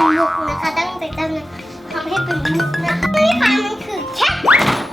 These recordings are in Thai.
นึงใจทำให้เป็นมุกนะคะนี่ค่ะมันคือแค่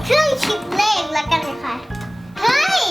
เครื่องคิดเลขแล้วกันนะคะเฮ้ย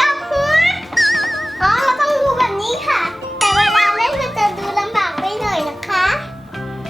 กับหัวอ๋อเราต้องดูแบบนี้ค่ะ แต่เวลาเล่นมันจะดูลำบากไปหน่อยนะคะ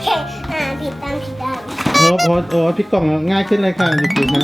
เฮ้อ่าผิดตามผิดตามโอ้โอ้โอ้พลิกกล่องง่ายขึ้นเลยค่ะเด็กจิ๋วคะ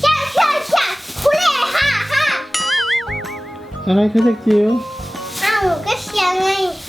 เจ้าเจ้าเจ้าผู้เล่ฮ่าฮ่าอะไรคะเด็กจิ๋วอ้าวก็เ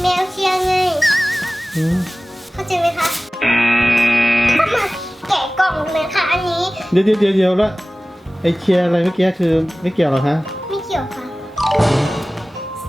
แมวเชียร์ไงอืมเข้าใจไหมคะก็มาแกะกล่องเลยค่ะอันนี้ เดี๋ยวเดี๋ยวเดี๋ยวเดี๋ยวแล้วไอเชียร์อะไรเมื่อกี้คือไม่เกี่ยวหรอคะไม่เกี่ยวค่ะ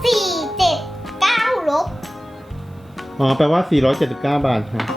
สี่เจ็ดเก้าลบอ๋อแปลว่า 479 บาทค่ะอะ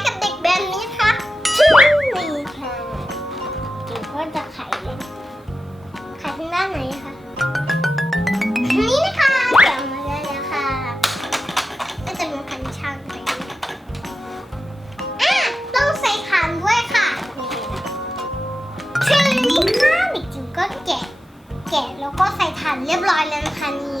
บร้อยแล้วนะคะนี่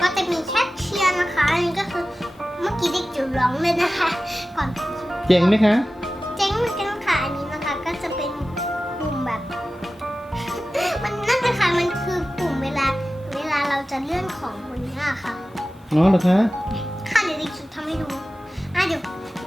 ก็จะมีแค่เชียร์นะคะอันนี้ก็คือเมื่อกี้เด็กจิ๋วร้องเลยนะคะ ก่อนเจ๋งไหมคะ เจ๊งเหมือนกันค่ะอันนี้นะคะ ก็จะเป็นปุ่มแบบ มันนั่นนะคะมันคือปุ่มเวลา เวลาเราจะเลื่อนของบนเนี้ยค่ะ อ๋อเหรอคะ ค่ะเดี๋ยวดิฉันทำให้ดูอะเดี๋ยว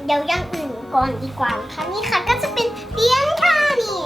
เดี๋ยวอย่างอื่นก่อนดีกว่านะคะนี่ค่ะก็จะเป็นเหรียญค่ะนี่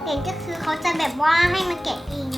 เหรียญก็คือเขาจะแบบว่าให้มาแกะเองนะ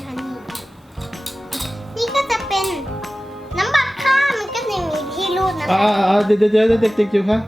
คะนี่นี่ ก็จะเป็นน้ำบัตรค่ะมันก็จะมีที่รูดนะอ่าคะอ่าอ่าเดี๋ยวเดี๋ยวเดี๋ยวเด็กจิ๋วคะ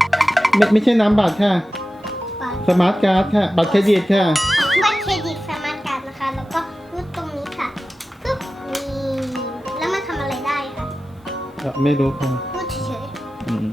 ไม่ไม่ใช่น้ำบัตรค่ะ บัตรสมาร์ทการ์ดค่ะ บัตรเครดิตค่ะ บัตรเครดิตสมาร์ทการ์ดนะคะ แล้วก็รูดตรงนี้ค่ะปึ๊บนี่แล้วมันทำอะไรได้คะเอ่อไม่รู้ค่ะ รูดเฉยๆอืม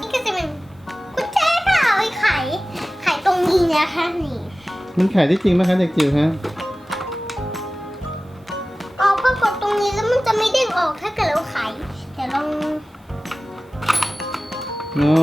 นี่ก็จะเป็นกุญแจค่ะเอาไว้ไขไขตรงนี้นะคะนี่มันขายได้จริงไหมคะเด็กจิ๋วคะออกก็กดตรงนี้แล้วมันจะไม่เด้งออกถ้าเกิดเราไขเดี๋ยวลองอ๋อ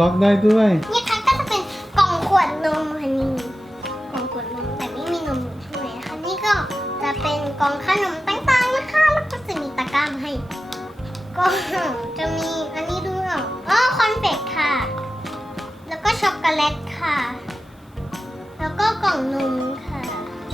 ล็อกได้ด้วยนี่ค่ะก็จะเป็น แล้วก็ช็อกโกแลตค่ะ แล้วก็กล่องนมค่ะ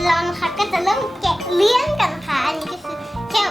แล้วนะคะก็จะเริ่มแกะเลี้ยงกันค่ะ อันนี้ก็คือแค่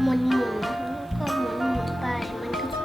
หมุนๆนะคะก็หมุนๆไปมันก็จะ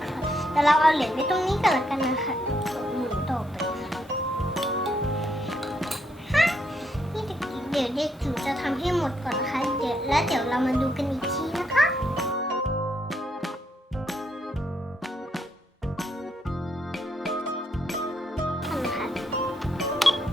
ค่ะแต่เราเอาเหรียญไปตรงนี้กันละกันนะคะหมุนต่อไปฮะนี่เด็กเดี๋ยวเด็กจิ๋วจะทำให้หมดก่อนนะคะเดี๋ยวแล้วเดี๋ยวเรามาดูกันอีกทีนะคะ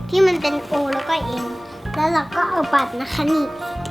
ที่มันเป็นโอแล้วก็เอ็นแล้วเราก็เอาบัตรนะคะนี่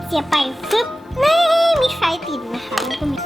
เสียบไปฟึบนี่มีไฟติดนะคะแล้วก็มี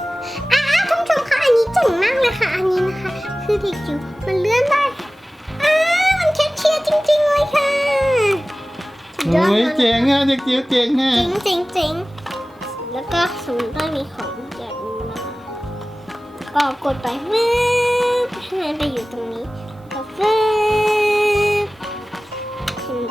อ่าท่านผู้ชมคะอันนี้เจ๋งมากเลยค่ะ อันนี้นะคะ คือเด็กจิ๋วมันเลื่อนได้อ่ามันแคชเชียร์จริง ๆ เลยค่ะสุดยอดโอ้ยมากเจ๋งอะเด็กจิ๋วเจ๋งอะเจ๋งเจ๋งเจ๋งแล้วก็สมมติว่ามีของอย่างนี้มาก็กดไปฟึบให้มันไปอยู่ตรงนี้แล้วก็ฟึบฉัน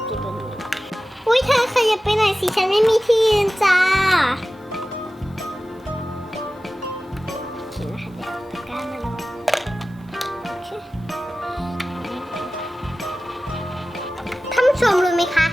จะเป็นอย่างนี้อุ้ยเธอขยับไปหน่อยสิฉันไม่มีที่ยืนจ้าโอเคนะคะเดี๋ยวเอาตะกร้ามาลงโอเคท่านผู้ชมรู้ไหมคะ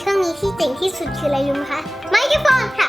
ช่วงนี้ที่เจ๋งที่สุดคืออะไรรู้ไหมคะ ไมโครโฟนค่ะ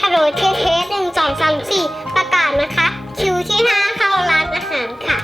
ฮัลโหลเทสเทสหนึ่งสองสามสี่ประกาศนะคะ คิวที่ห้าเข้าร้านอาหารค่ะ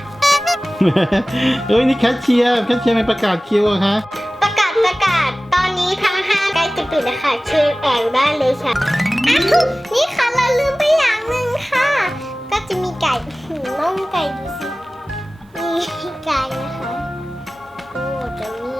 เฮ้ยนี่แคชเชียร์แคชเชียร์ไม่ประกาศคิวอะคะางใกล้จะปิดแล้วค่ะเชิญแอบได้เลยค่ะอ้าวนี่ค่ะเราลืมไปอย่างหนึ่งค่ะ ก็จะมีไก่หืมน้องไก่ดูสิมีไก่นะคะโอ้จะมี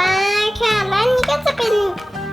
ปลาค่ะและอันนี้ก็จะเป็น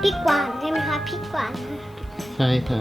พริกหวานใช่ไหมคะพริกหวานใช่ค่ะ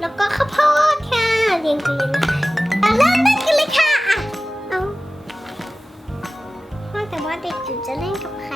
แล้วก็ข้าวโพดค่ะเรียงกันเลยนะคะเราเริ่มเล่นกันเลยค่ะอะเอาว่าแต่ว่าเด็กจิ๋วจะเล่นกับใคร